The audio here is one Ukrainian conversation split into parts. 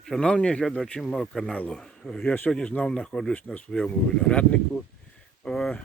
Шановні глядачі мого каналу, я сьогодні знову знаходжусь на своєму винограднику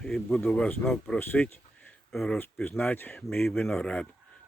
і буду вас знов просити розпізнати мій виноград.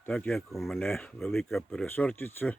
Так як у мене велика пересортиця,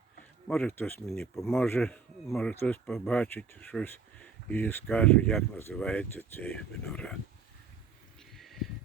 може хтось мені поможе, може хтось побачить щось і скаже, як називається цей виноград.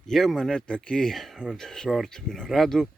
Є в мене такий от сорт винограду,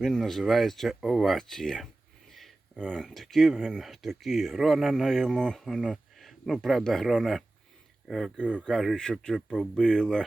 він називається овація. Е, Такі він, такі грона на йому. Ну, правда, грона е, кажуть, що це побила,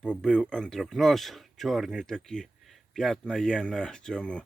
побив антрокноз, чорні такі п'ятна є на цьому.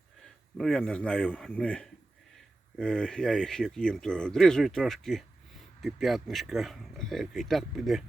Ну, я не знаю. Ми, е, я їх як їм, то одрізую трошки, ті п'ятнишка, як і так піде.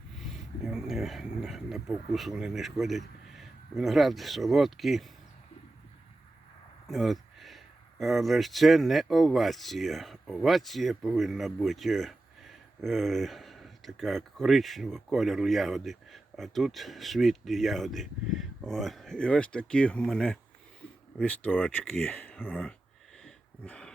На повкусу вони не шкодять. Виноград солодкий. От. Але ж це не овація. Овація повинна бути е, така коричневого кольору ягоди, а тут світлі ягоди. От. І ось такі в мене листочки. От.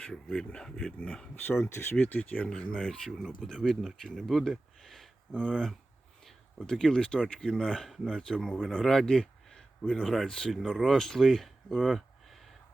Щоб видно, видно. Сонце світить, я не знаю, чи воно буде видно, чи не буде. Е, Отакі листочки на, на цьому винограді. Виноград сильно рослий. О.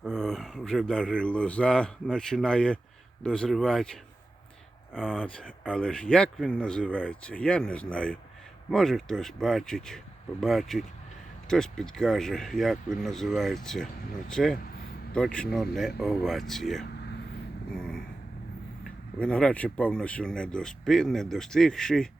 Е, вже навіть лоза починає дозрівати. От. Але ж як він називається, я не знаю. Може хтось бачить, побачить, хтось підкаже, як він називається. Ну це точно не овація. Виноград ще повністю не, доспи, не достигший.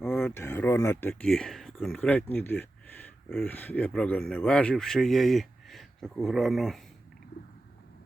От, грона такі конкретні. е, Я, правда, не важив ще її, таку грону.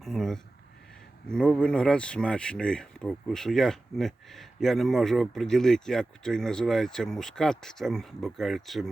Ну, виноград смачний по вкусу. Я не, я не можу оприділити, як це називається мускат, там, бо кажуть, це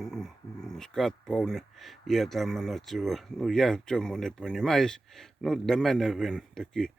мускат повний. Є там воно цього. Ну, я в цьому не розуміюсь. Ну, для мене він такий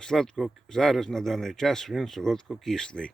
сладко, зараз на даний час він солодкокислий.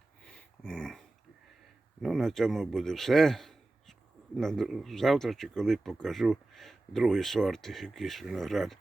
Ну, на цьому буде все. Завтра чи коли покажу другий сорт, якийсь виноград.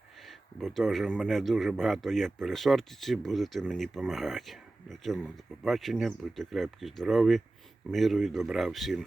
Бо теж в мене дуже багато є пересортиці, будете мені допомагати. На цьому до побачення, будьте крепкі, здорові, миру і добра всім.